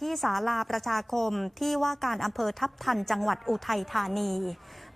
ที่ศาลาประชาคมที่ว่าการอำเภอทับทันจังหวัดอุทัยธานี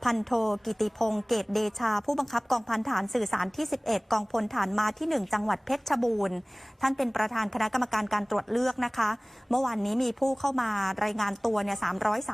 พันโทกิติพงศ์เกตเดชา ผู้บังคับกองพันฐานสื่อสารที่ 11 กองพลฐานมาที่ 1 จังหวัดเพชรบูรณ์ ท่านเป็นประธานคณะกรรมการการตรวจเลือกนะคะ เมื่อวานนี้มีผู้เข้ามารายงานตัวเนี่ย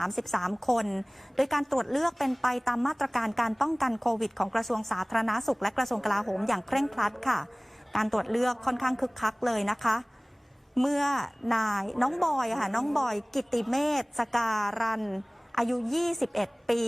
333 คน โดยการตรวจเลือกเป็นไปตามมาตรการการป้องกันโควิด ของกระทรวงสาธารณาสุขและกระทรวงกลาโหมอย่างเคร่งครัดค่ะ การตรวจเลือกค่อนข้างคึกคักเลยนะคะ เมื่อนายน้องบอยอะค่ะน้องบอยกิตติเมธสการันอายุ 21 ปี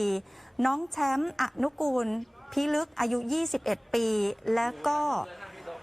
น้องแชมป์อนุกูลพิลึกอายุ 21 ปี และก็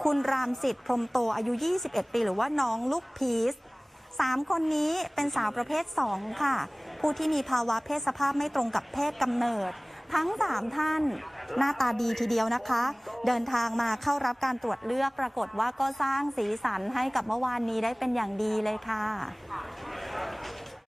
คุณรามสิทธิ์พรหมโตอายุ 21 ปี หรือว่าน้องลูกพีชสามคนนี้เป็นสาวประเภท 2 ค่ะ ผู้ที่มีภาวะเพศสภาพไม่ตรงกับเพศกำเนิด ทั้ง 3 ท่าน หน้าตาดีทีเดียวนะคะ เดินทางมาเข้ารับการตรวจเลือกปรากฏว่าก็สร้างสีสันให้กับเมื่อวานนี้ได้เป็นอย่างดีเลยค่ะ